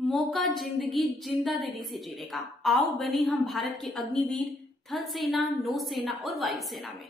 मौका ज़िंदगी ज़िंदा दिली से जीने का आओ बने हम भारत के अग्निवीर थल सेना नौ सेना और वायु सेना में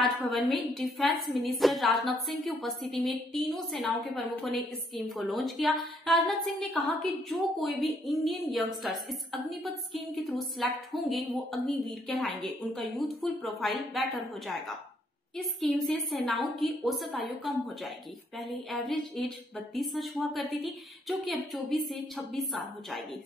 राजभवन में डिफेंस मिनिस्टर राजनाथ सिंह की उपस्थिति में तीनों सेनाओं के प्रमुखों ने इस स्कीम को लॉन्च किया। राजनाथ सिंह ने कहा कि जो कोई भी इंडियन यंगस्टर्स इस अग्निपथ स्कीम के थ्रू सिलेक्ट होंगे, वो अग्निवीर कहलाएँगे। उनका यूथफुल प्रोफ़ाइल बेटर हो जाएगा। इस स्कीम से सेनाओं की औसत आयु कम हो जाएगी। पहले एवरेज एज 32 वर्ष हुआ करती थी, जो कि अब 24 से 26 साल हो जाएगी।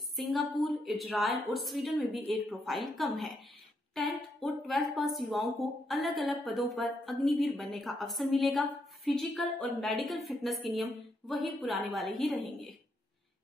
सिंगापुर, इजराइल और स्वीडन में भी एज प्रोफ़ाइल कम है। टेंथ और ट्वेल्थ पास युवाओं को अलग अलग पदों पर अग्निवीर बनने का अवसर मिलेगा। फ़िज़िकल और मेडिकल फिटनेस के नियम वही पुराने वाले ही रहेंगे।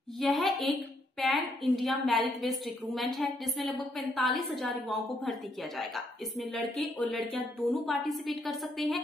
यह एक pan India merit based recruitment है, जिसमें लगभग पैंतालीस हज़ार युवाओं को भर्ती किया जाएगा। इसमें लड़के और लड़कियाँ दोनों पार्टिसिपेट कर सकते हैं।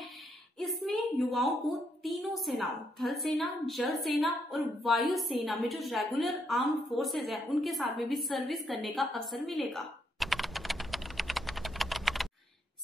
इसमें युवाओं को तीनों सेनाओं थल सेना, जल सेना और वायु सेना में जो रेगुलर आर्म फोर्सेज है, उनके साथ में भी सर्विस करने का अवसर मिलेगा।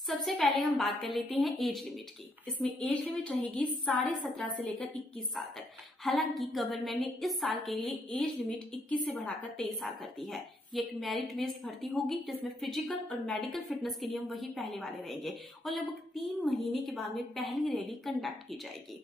सबसे पहले हम बात कर लेते हैं एज लिमिट की। इसमें एज लिमिट रहेगी साढ़े सत्रह से लेकर 21 साल तक। हालाँकि गवर्नमेंट ने इस साल के लिए एज लिमिट 21 से बढ़ाकर 23 साल कर दी है। ये एक मेरिट बेस्ड भर्ती होगी, जिसमें फ़िज़िकल और मेडिकल फिटनेस के नियम वही पहले वाले रहेंगे और लगभग तीन महीने के बाद में पहली रैली कंडक्ट की जाएगी।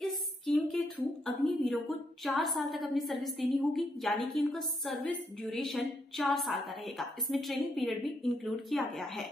इस स्कीम के थ्रू अग्निवीरों को चार साल तक अपनी सर्विस देनी होगी, यानी कि उनका सर्विस ड्यूरेशन चार साल का रहेगा। इसमें ट्रेनिंग पीरियड भी इंक्लूड किया गया है।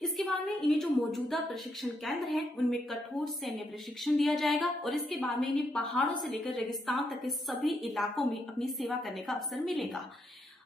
इसके बाद में इन्हें जो मौजूदा प्रशिक्षण केंद्र है, उनमें कठोर सैन्य प्रशिक्षण दिया जाएगा और इसके बाद में इन्हें पहाड़ों से लेकर रेगिस्तान तक के सभी इलाकों में अपनी सेवा करने का अवसर मिलेगा।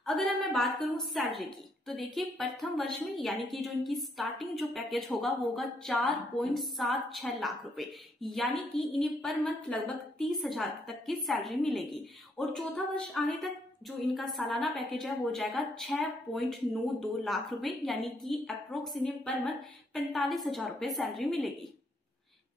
अगर अब मैं बात करूँ सैलरी की तो देखिए प्रथम वर्ष में यानी कि जो इनकी स्टार्टिंग जो पैकेज होगा, वो होगा चार पॉइंट सात छह लाख रुपए। यानी कि इन्हें पर मंथ लगभग तीस हज़ार तक की सैलरी मिलेगी। और चौथा वर्ष आने तक जो इनका सालाना पैकेज है, वो जाएगा छह पॉइंट नौ दो लाख रुपए, यानी कि अप्रोक्सीमेट पर मंथ पैंतालीस हज़ार रुपए सैलरी मिलेगी।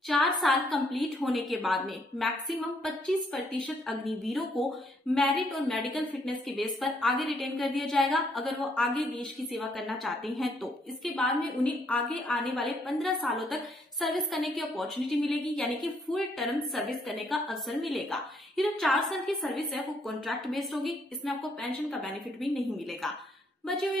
चार साल कंप्लीट होने के बाद में मैक्सिमम 25 प्रतिशत अग्निवीरों को मेरिट और मेडिकल फिटनेस के बेस पर आगे रिटेन कर दिया जाएगा। अगर वो आगे देश की सेवा करना चाहते हैं तो। इसके बाद में उन्हें आगे आने वाले 15 सालों तक सर्विस करने की अपॉर्चुनिटी मिलेगी, यानी कि फुल टर्म सर्विस करने का अवसर मिलेगा। ये जो चार साल की सर्विस है, वो कॉन्ट्रैक्ट बेस्ड होगी। इसमें आपको पेंशन का बेनिफिट भी नहीं मिलेगा। बचे हुए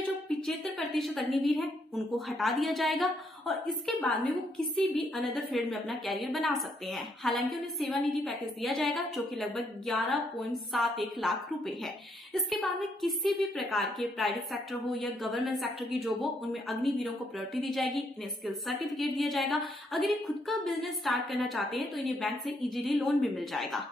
जो पिछहत्तर प्रतिशत अग्निवीर हैं उनको हटा दिया जाएगा और इसके बाद में वो किसी भी अनदर फ़ील्ड में अपना कैरियर बना सकते हैं। हालाँकि उन्हें सेवानिधि पैकेज दिया जाएगा, जो कि लगभग ग्यारह पॉइंट सात एक लाख रुपए है। इसके बाद में किसी भी प्रकार के प्राइवेट सेक्टर हो या गवर्नमेंट सेक्टर की जॉब हो, उनमें अग्निवीरों को प्रायोरिटी दी जाएगी, इन्हें स्किल सर्टिफिकेट दिया जाएगा। अगर ये खुद का बिज़नेस स्टार्ट करना चाहते हैं तो इन्हें बैंक से इजीली लोन भी मिल जाएगा।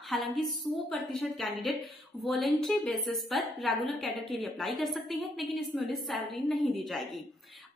हालाँकि सौ प्रतिशत कैंडिडेट वॉलेंट्री बेसिस पर रेगुलर कैडर के लिए अप्लाई कर सकते हैं, लेकिन इसमें उन्हें सैलरी नहीं दी जाएगी।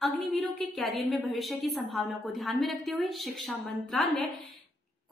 अग्निवीरों के कैरियर में भविष्य की संभावना को ध्यान में रखते हुए शिक्षा मंत्रालय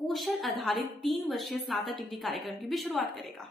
कौशल आधारित तीन वर्षीय स्नातक डिग्री कार्यक्रम की भी शुरुआत करेगा।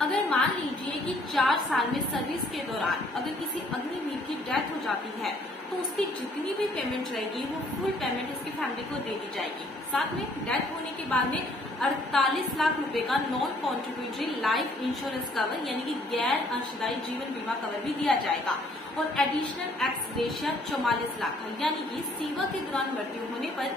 अगर मान लीजिए कि चार साल में सर्विस के दौरान अगर किसी अग्निवीर की डेथ हो जाती है तो उसकी जितनी भी पेमेंट रहेगी, वो फुल पेमेंट उसकी फैमिली को दे दी जाएगी। साथ में डेथ होने के बाद में 48 लाख रुपए का non contributory life insurance cover यानी कि गैर अंशदायी जीवन बीमा कवर भी दिया जाएगा। और एडिशनल एक्स रेशिया चौवालीस लाख यानी कि सेवा के दौरान मृत्यु होने पर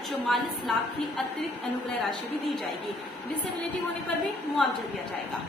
चौवालीस लाख की अतिरिक्त अनुग्रह राशि भी दी जाएगी। डिसेबिलिटी होने पर भी मुआवजा दिया जाएगा।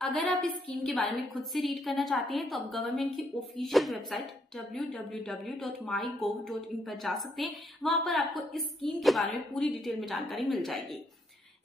अगर आप इस स्कीम के बारे में खुद से रीड करना चाहते हैं तो आप गवर्नमेंट की ऑफिशियल वेबसाइट www.mygov.in पर जा सकते हैं। वहाँ पर आपको इस स्कीम के बारे में पूरी डिटेल में जानकारी मिल जाएगी।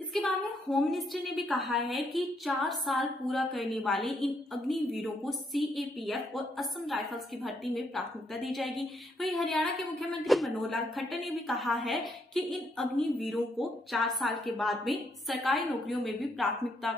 इसके बाद में होम मिनिस्टर ने भी कहा है कि चार साल पूरा करने वाले इन अग्निवीरों को सीएपीएफ और असम राइफल्स की भर्ती में प्राथमिकता दी जाएगी। वहीं हरियाणा के मुख्यमंत्री मनोहर लाल खट्टर ने भी कहा है कि इन अग्निवीरों को चार साल के बाद में सरकारी नौकरियों में भी प्राथमिकता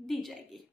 दी जाएगी।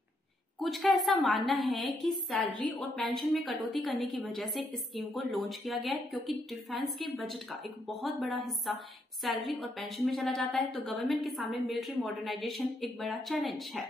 कुछ का ऐसा मानना है कि सैलरी और पेंशन में कटौती करने की वजह से स्कीम को लॉन्च किया गया क्योंकि डिफेंस के बजट का एक बहुत बड़ा हिस्सा सैलरी और पेंशन में चला जाता है। तो गवर्नमेंट के सामने मिलिट्री मॉडर्नाइजेशन एक बड़ा चैलेंज है।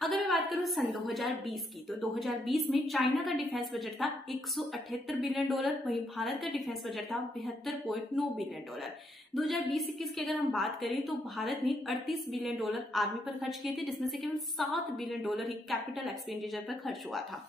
अगर मैं बात करूँ सन 2020 की तो 2020 में चाइना का डिफेंस बजट था एक सौ अठहत्तर बिलियन डॉलर, वहीं भारत का डिफेंस बजट था बेहतर बिलियन डॉलर। 2020-21 की अगर हम बात करें तो भारत ने 38 बिलियन डॉलर आर्मी पर खर्च किए थे, जिसमें से केवल 7 बिलियन डॉलर ही कैपिटल एक्सपेंडिचर पर खर्च हुआ था।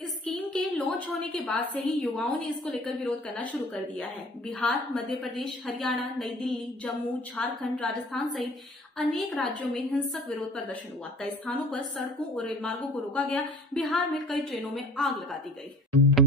इस स्कीम के लॉन्च होने के बाद से ही युवाओं ने इसको लेकर विरोध करना शुरू कर दिया है। बिहार, मध्य प्रदेश, हरियाणा, नई दिल्ली, जम्मू, झारखंड, राजस्थान सहित अनेक राज्यों में हिंसक विरोध प्रदर्शन हुआ। कई स्थानों पर सड़कों और रेलमार्गों को रोका गया। बिहार में कई ट्रेनों में आग लगा दी गई।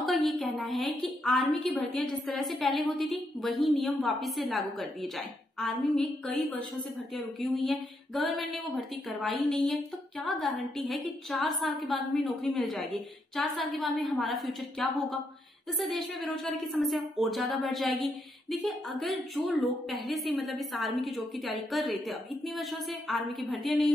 युवाओं का ये कहना है कि आर्मी की भर्तियाँ जिस तरह से पहले होती थी, वही नियम वापस से लागू कर दिए जाए। आर्मी में कई वर्षों से भर्तियाँ रुकी हुई हैं। गवर्नमेंट ने वो भर्ती करवाई नहीं है। तो क्या गारंटी है कि चार साल के बाद हमें नौकरी मिल जाएगी? चार साल के बाद में हमारा फ्यूचर क्या होगा? इससे देश में बेरोजगारी की समस्या और ज़्यादा बढ़ जाएगी। देखिए, अगर जो लोग पहले से मतलब इस आर्मी की जॉब की तैयारी कर रहे थे, अब इतनी वर्षों से आर्मी की भर्तियाँ नहीं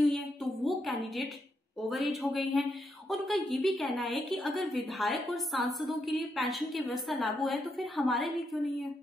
हुई है तो वो कैंडिडेट ओवर एज हो गई हैं। और उनका ये भी कहना है कि अगर विधायक और सांसदों के लिए पेंशन की व्यवस्था लागू है तो फिर हमारे लिए क्यों नहीं है?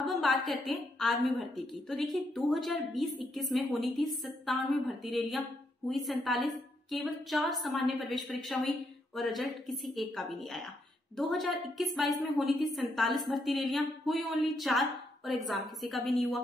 अब हम बात करते हैं आर्मी भर्ती की। तो देखिए 2020-21 में होनी थी सत्तानवे भर्ती रैलियाँ। हुई सैतालीस, केवल चार सामान्य प्रवेश परीक्षा हुई और रिज़ल्ट किसी एक का भी नहीं आया। 2021-22 में होनी थी सैतालीस भर्ती रैलियाँ। हुई ओनली चार और एग्ज़ाम किसी का भी नहीं हुआ।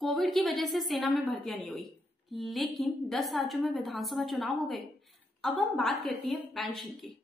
कोविड की वजह से सेना में भर्तियाँ नहीं हुई। लेकिन 10 राज्यों में विधानसभा चुनाव हो गए। अब हम बात करते हैं पेंशन की।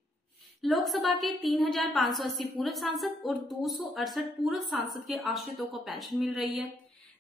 लोकसभा के 3,580 पूर्व सांसद और दो सौ अड़सठ पूर्व सांसद के आश्रितों को पेंशन मिल रही है।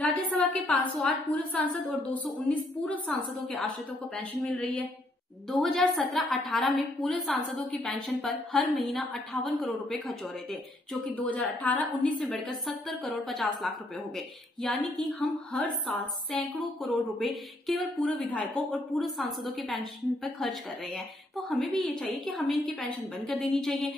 राज्यसभा के 508 पूर्व सांसद और 219 पूर्व सांसदों के आश्रितों को पेंशन मिल रही है। 2017-18 में पूरे सांसदों की पेंशन पर हर महीना अट्ठावन करोड़ रुपए खर्च हो रहे थे, जो कि 2018-19 से बढ़कर 70 करोड़ 50 लाख रुपए हो गए। यानी कि हम हर साल सैकड़ों करोड़ रुपए केवल पूर्व विधायकों और पूर्व सांसदों के पेंशन पर खर्च कर रहे हैं। तो हमें भी ये चाहिए कि हमें इनकी पेंशन बंद कर देनी चाहिए,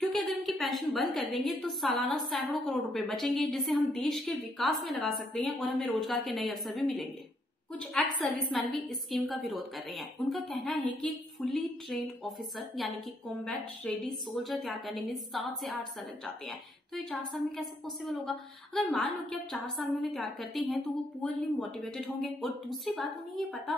क्योंकि अगर इनकी पेंशन बंद कर देंगे तो सालाना सैकड़ों करोड़ रुपए बचेंगे, जिसे हम देश के विकास में लगा सकते हैं और हमें रोज़गार के नए अवसर भी मिलेंगे। कुछ एक्स सर्विसमैन भी इस स्कीम का विरोध कर रहे हैं। उनका कहना है कि फुली ट्रेंड ऑफिसर यानी कि कॉम्बैट रेडी सोल्जर तैयार करने में सात से आठ साल लग जाते हैं। तो ये चार साल में कैसे पॉसिबल होगा? अगर मान लो कि आप चार साल में उन्हें तैयार करते हैं तो वो पुअरली मोटिवेटेड होंगे। और दूसरी बात, उन्हें ये पता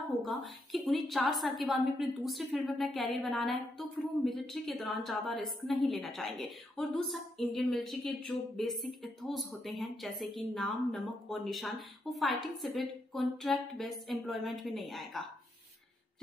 होगा कि उन्हें चार साल के बाद में अपने दूसरे फ़ील्ड में अपना कैरियर बनाना है तो फिर वो मिलिट्री के दौरान ज़्यादा रिस्क नहीं लेना चाहेंगे। और दूसरा इंडियन मिलिट्री के जो बेसिक एथोज होते हैं, जैसे कि नाम, नमक और निशान, वो fighting civil contract based employment में नहीं आएगा।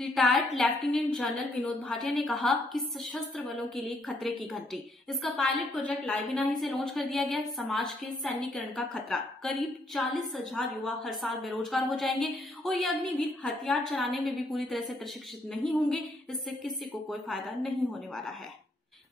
Retired lieutenant general Vinod Bhatia ने कहा कि सशस्त्र बलों के लिए खतरे की घंटी। इसका पायलट प्रोजेक्ट लाइबिनाही से लॉन्च कर दिया गया। समाज के सैन्यकरण का खतरा। करीब चालीस हज़ार युवा हर साल बेरोजगार हो जाएँगे और ये अग्निवीर हथियार चलाने में भी पूरी तरह से प्रशिक्षित नहीं होंगे। इससे किसी को कोई फ़ायदा नहीं होने वाला है।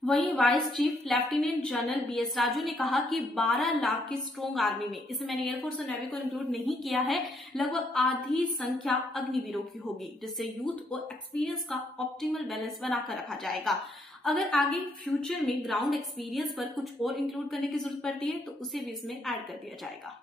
वहीं vice chief lieutenant general B S Raju ने कहा कि 12 लाख की स्ट्रॉन्ग आर्मी में। इसमें मैंने एयरफोर्स और नेवी को इंक्लूड नहीं किया है। लगभग आधी संख्या अग्निवीरों की होगी, जिससे यूथ और एक्सपीरियंस का ऑप्टिमल बैलेंस बनाकर रखा जाएगा। अगर आगे फ्यूचर में ग्राउंड एक्सपीरियंस पर कुछ और इंक्लूड करने की ज़रूरत पड़ती है तो उसे भी इसमें ऐड कर दिया जाएगा।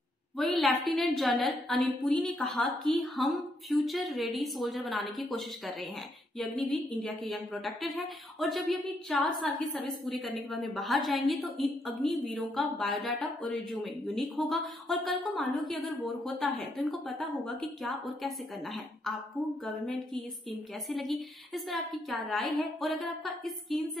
वहीं लेफ्टिनेंट जनरल अनिल पुरी ने कहा कि हम फ्यूचर रेडी सोल्जर बनाने की कोशिश कर रहे हैं। ये अग्निवीर इंडिया के यंग प्रोटेक्टर है। और जब ये अपनी चार साल की सर्विस पूरी करने के बाद में बाहर जाएँगे तो इन अग्निवीरों का बायोडाटा और रिज्यूमे यूनिक होगा। और कल को मान लो कि अगर वोर होता है तो इनको पता होगा कि क्या और कैसे करना है। आपको गवर्नमेंट की ये स्कीम कैसे लगी? इस पर आपकी क्या राय है? और अगर आपका इस स्कीम से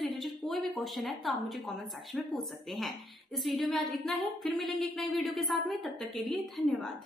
रिलेटेड कोई भी क्वेश्चन है तो आप मुझे कॉमेंट सेक्शन में पूछ सकते हैं। इस वीडियो में आज इतना ही। फिर मिलेंगे एक नई वीडियो के साथ में। तब तक के लिए धन्यवाद।